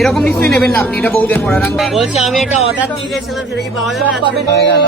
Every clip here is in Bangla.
এরকম নিশ্চয়ই নেবেন না আপনি এটা বউদের পড়া রাখবেন বলছি আমি একটা অর্ডার দিয়ে গেছিলাম সেটা কি পাওয়া যাবে? হয়ে গেল।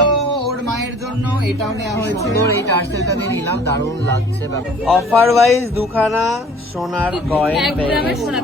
ওর মায়ের জন্য এটাও নেওয়া হয়েছে। এই টার্সেলটা দিয়ে নিলাম দারুণ লাগছে অফার ওয়াইজ দুখানা সোনার কয়েন এক পেয়ে গ্রামের গেছি। সোনা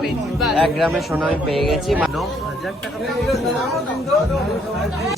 এক গ্রামের সোনা আমি পেয়ে গেছি। ন হাজার টাকা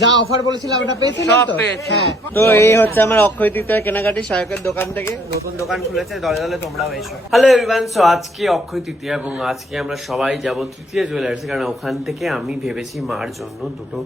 যা অফার বলেছিলাম এটা পেয়েছিলেন তো? হ্যাঁ। তো এই হচ্ছে আমার অক্ষয় তৃতীয় কেনাকাটি সায়কের দোকান থেকে নতুন দোকান খুলেছে দলে দলে তোমরাও এসো। হ্যালো এভরিওয়ান সো আজকে অক্ষয় তৃতীয়া এবং আজকে আমরা সবাই যাব তৃতীয় জুয়েলার্সে কারণ ওখান থেকে আমি ভেবেছি মার জন্য দুটো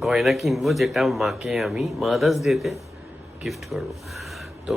গয়না কিনবো যেটা মাকে আমি মাদার্স ডেতে গিফট করব। তো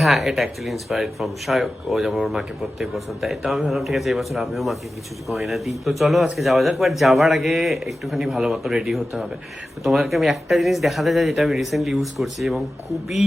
হ্যাঁ এটা অ্যাকচুয়ালি ইন্সপায়ার্ড ফ্রম শায়ক ও যেমন ওর মাকে প্রত্যেক বছর দেয়। তো আমি ভাবলাম, ঠিক আছে এবছর আমিও মাকে কিছু গয়না দিই। তো চলো, আজকে যাওয়া যাক। বাট যাওয়ার আগে একটুখানি ভালো মতো রেডি হতে হবে। তো তোমাদেরকে আমি একটা জিনিস দেখাতে চাই, যেটা আমি রিসেন্টলি ইউজ করছি এবং খুবই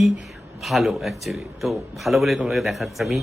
ভালো অ্যাকচুয়ালি তো ভালো বলে তোমাদেরকে দেখাচ্ছি। আমি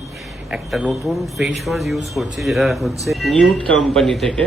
একটা নতুন ফেস ওয়াশ ইউজ করছি, যেটা হচ্ছে নিউড কোম্পানি থেকে।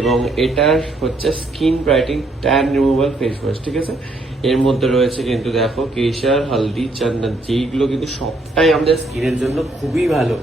এবং এটার হচ্ছে skin brightening tan removal face wash ঠিক আছে? এর মধ্যে রয়েছে কিন্তু দেখো কেশর, হলদি, চন্দন, যেইগুলো কিন্তু সবটাই আমাদের স্কিনের জন্য খুবই ভালো।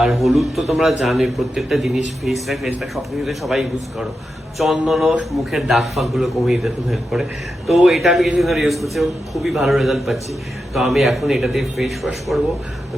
আর হলুদ তো তোমরা জানোই, প্রত্যেকটা জিনিস ফেস প্যাক ফেস প্যাক সব কিছুতে সবাই ইউজ করো। চন্দনও মুখের দাগ ফাগগুলো কমিয়ে দিতে খুব হেল্প করে তো এটা আমি কিছুদিন ধরে ইউজ করছি খুবই ভালো রেজাল্ট পাচ্ছি। তো আমি এখন এটা দিয়ে ফেস ওয়াশ করব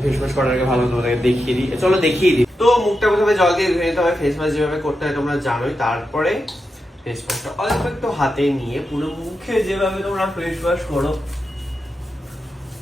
ফেস ওয়াশ করার আগে ভালো তোমাদেরকে দেখিয়ে দিই। চলো দেখিয়ে দিই। তো মুখটা প্রথমে জল দিয়ে ধুয়ে নিতে হবে। ফেস ওয়াশ যেভাবে করতে হয় তোমরা জানোই। তারপরে ফেস ওয়াশটা অল্প একটু হাতে নিয়ে পুরো মুখে যেভাবে তোমরা ফেস ওয়াশ করো,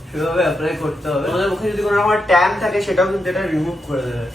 সেভাবে অ্যাপ্লাই করতে হবে। তোমাদের মুখে যদি কোনো আমার ট্যান থাকে, সেটাও কিন্তু এটা রিমুভ করে দেবে।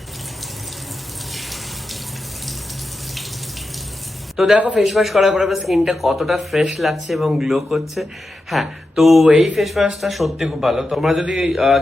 তো দেখো ফেস ওয়াশ করার পর আমার স্কিনটা কতটা ফ্রেশ লাগছে এবং গ্লো করছে। হ্যাঁ তো এই ফেস ওয়াশটা সত্যি খুব ভালো। তোমরা যদি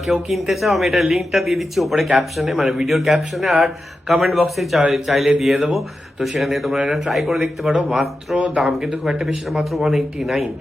কেউ কিনতে চাও, আমি এটা লিঙ্কটা দিয়ে দিচ্ছি উপরে ক্যাপশনে মানে ভিডিওর ক্যাপশনে আর কমেন্ট বক্সে চাইলে দিয়ে দেবো। তো সেখান থেকে তোমরা এটা ট্রাই করে দেখতে পারো। মাত্র দাম কিন্তু খুব একটা বেশি মাত্র ওয়ান এইটটি নাইন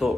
তো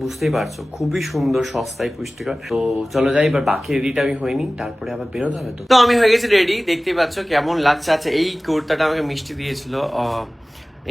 বুঝতেই পারছ, খুবই সুন্দর, সস্তায় পুষ্টিকর। তো চলো যাই, এবার বাকি রেডিটা আমি হইনি তারপরে আবার বেরোতে হবে তো। তো আমি হয়ে গেছি রেডি দেখতেই পাচ্ছ কেমন লাগছে। আচ্ছা এই কুর্তাটা আমাকে মিষ্টি দিয়েছিল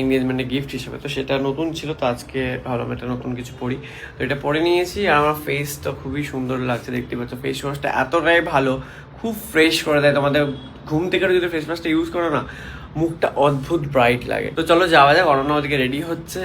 এঙ্গেজমেন্টে গিফট হিসেবে। তো সেটা নতুন ছিল, তো আজকে ভাবলাম এটা নতুন কিছু পরি। তো এটা পরে নিয়েছি, আর আমার ফেস তো খুবই সুন্দর লাগছে দেখতে পাচ্ছ। ফেস ওয়াশটা এতটাই ভালো, খুব ফ্রেশ করে দেয়। তোমাদের ঘুম থেকে যদি ফেস ওয়াশটা ইউজ করো না, মুখটা অদ্ভুত ব্রাইট লাগে। তো চলো যাওয়া যাক, অনন্য ওদিকে রেডি হচ্ছে।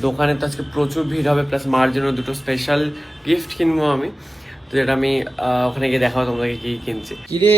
দোকানে তো আজকে প্রচুর ভিড় হবে প্লাস মার জন্য দুটো স্পেশাল গিফট কিনবো আমি। তো যেটা আমি আহ, ওখানে গিয়ে দেখাবো তোমাদেরকে কি কিনছি। কিরে?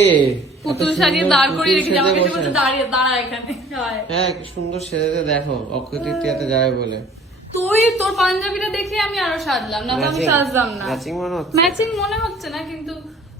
পুতুল সাজিয়ে দাঁড় করিয়ে রেখেছি আমাকে এসে বলছে দাঁড়িয়ে দাঁড়া এখানে হ্যাঁ। সুন্দর সেজেতে দেখো অক্ষয় তৃতীয়াতে যাবে বলে। তুই তোর পাঞ্জাবিটা দেখে আমি আরও সাজলাম না আমি সাজলাম না। ম্যাচিং মনে হচ্ছে? ম্যাচিং মনে হচ্ছে না কিন্তু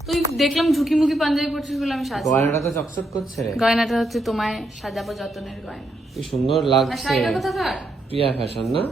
তুই দেখলাম ঝুঁকি মুখি পাঞ্জাবি পরছিস বলে আমি গয়নাটা তো চকচক করছে রে। গয়নাটা হচ্ছে তোমায় সাজাবো যতনের গয়না। কি সুন্দর আর লাগছে শাড়িটা কোথাকার? প্রিয়া ফ্যাশন না?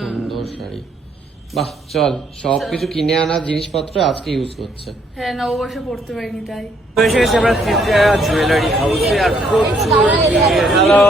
সুন্দর শাড়ি। বাহ চল সবকিছু কিনে আনা জিনিসপত্র আজকে ইউজ করছে। হ্যাঁ নববর্ষে পড়তে পারিনি তাই। তো এসে গেছি আমরা তৃতীয়া জুয়েলারি হাউসে আর প্রচুর হ্যালো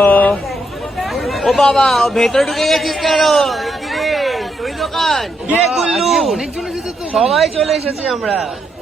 ও বাবা ও ভেতরে ঢুকে গেছিস কেন? ওই দোকান। কে গুল্লু? অনেকজন এসেছে তো সবাই চলে এসেছি আমরা।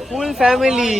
ফুল ফ্যামিলি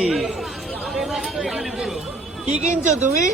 কি কিনছো তুমি?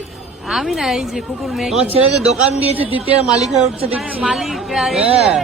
আমি না এই যে কুকুর মেয়ে তোমার ছেলে যে দোকান দিয়েছে দ্বিতীয় মালিক হয়ে উঠছে দেখছি। মালিক হ্যাঁ।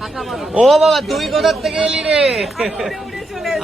ফাঁকা মাথা। ও বাবা তুই কোথার থেকে এলি রে?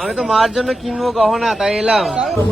আমি তো মার জন্য কিনবো গহনা তাই এলাম।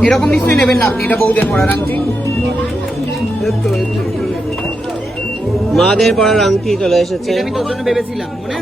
এরকম নিশ্চয়ই নেবেন না আপনি এটা বউদের পড়ার আংটি। মাদের পড়ার আংটি চলে এসেছে। আমি তোর জন্য ভেবেছিলাম মনে?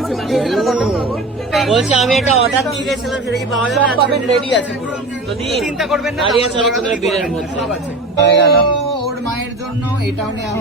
বলছি আমি একটা অর্ডার দিয়ে গেছিলাম সেটা কি পাওয়া যাবে? পাবেন রেডি আছে পুরো। তো চিন্তা করবেন না দাঁড়িয়ে চলো ভিড়ের মধ্যে। হয়ে গেল। ওর মায়ের জন্য এটাও নেওয়া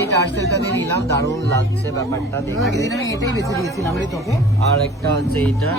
এই টার্সেলটা দিয়ে নিলাম দারুণ লাগছে ব্যাপারটা দেখে আগের আমি এটাই বেছে দিয়েছিলাম রে তোকে। আর একটা হচ্ছে এইটা।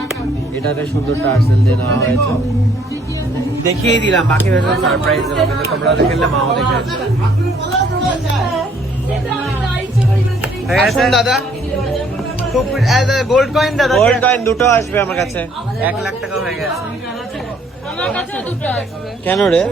এটাতে সুন্দর টার্সেল দিয়ে দেওয়া হয়েছে। দেখিয়ে দিলাম বাকি ভেতরে সারপ্রাইজ দেবো কিন্তু তোমরা দেখে নিলে মাও দেখে? আসুন দাদা। খুব গোল্ড কয়েন দাদা। গোল্ড কয়েন দুটো আসবে আমার কাছে। এক লাখ টাকা হয়ে গেছে। আমার কাছে দুটো আসবে। কেন রে?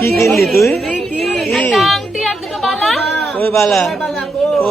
কি কিনলি? তুই? একটা আংটি আর দুটো বালা। ওই বালা?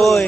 ওই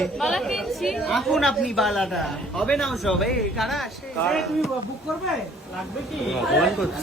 কিনছি এখন আপনি বালাটা। হবে না ওসব এই কারা? আসে তুমি বুক করবে? লাগবে কি? অপমান করছে।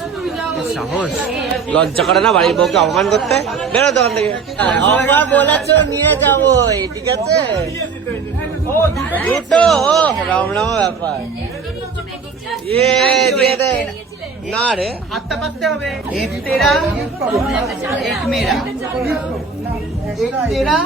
সাহস। লজ্জা করে না বাড়ির বউকে অপমান করতে? বেরো দোকান থেকে। আমার বলেছ নিয়ে যাব ঠিক আছে? দুটো ও। রাম রাম ব্যাপার। ইয়ে দিয়ে দে। না রে। হাতটা পাততে হবে। এক তেরা এক মেরা এক তেরা।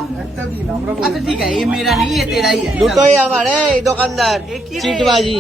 আচ্ছা ঠিক আছে এ মেরা নেই এ তেরাই দুটোই আমার এই দোকানদার চিটবাজি।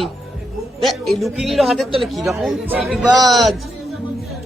দেখ এই লুকি নিল হাতের তলে কি রকম চিটবাজ।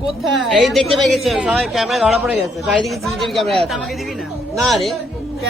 কোথায়? এই দেখতে পেয়ে গেছে সবাই ক্যামেরা ধরা পড়ে গেছে। চারিদিকে সিসিটিভি ক্যামেরা আছে। আমাকে দিবি না? না রে।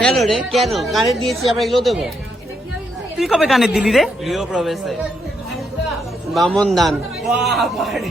কেন রে? কেন? কানে দিয়েছি আমরা এগুলো দেবো। তুই কবে কানে দিলি রে? গৃহ প্রবেশে বামন দান।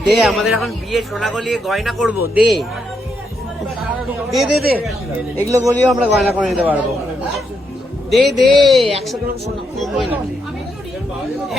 দে আমাদের এখন বিয়ে সোনা গলিয়ে গয়না করব দে। দে দে দে। এগুলো গলিয়েও আমরা গয়না করে নিতে পারব। দে দে একশো গ্রাম সোনা কম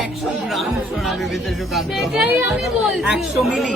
একশো গ্রাম সোনা ভেবেছে সুকান্ত সেটাই আমি বলছি। একশো মিলি।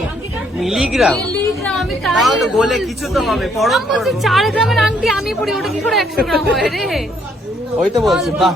মিলিগ্রাম? মিলিগ্রাম, আমি তাই তাও তো গোলে কিছু তো হবে চার গ্রামের আংটি আমি পড়ি ওটা কি করে একশো গ্রাম হয় রে? ওই তো বলছি বাহ।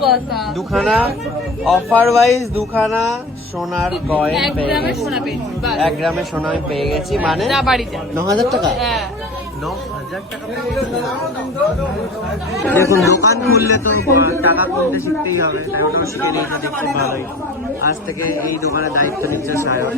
দুখানা অফার ওয়াইজ দুখানা সোনার কয়েন এক পেয়ে গেছি। এক গ্রামের সোনা আমি পেয়ে গেছি মানে ন হাজার টাকা? হ্যাঁ। দেখুন দোকান খুললে তো টাকা খুলতে শিখতেই হবে তাই ওটাও শিখে নিয়েছে দেখতে ভালোই। আজ থেকে এই দোকানের দায়িত্ব নিচ্ছে সায়ক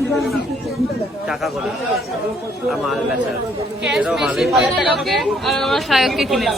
টাকা করে আর মাল বেচার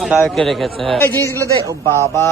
সায়ককে রেখেছে হ্যাঁ। এই জিনিসগুলো দে ও বাবা।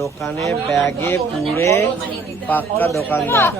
দোকানে ব্যাগে পুরে পাক্কা দোকানদার।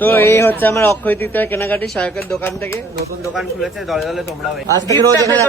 তো এই হচ্ছে আমার অক্ষয় তৃতীয় কেনাকাটি সায়কের দোকান থেকে নতুন দোকান খুলেছে দলে দলে তোমরাও আজ থেকে রোজ এখানে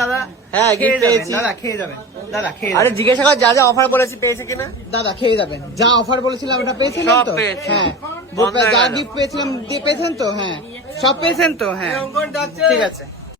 দাদা। হ্যাঁ গিফট পেয়েছি। দাদা খেয়ে যাবেন দাদা খেয়ে আরে জিজ্ঞাসা কর যা যা অফার বলেছি পেয়েছে কিনা? দাদা খেয়ে যাবেন। যা অফার বলেছিলাম ওটা পেয়েছিলেন তো? হ্যাঁ। যা। গিফট পেয়েছিলাম দিয়ে পেয়েছেন তো? হ্যাঁ। সব পেয়েছেন তো? হ্যাঁ। ঠিক আছে।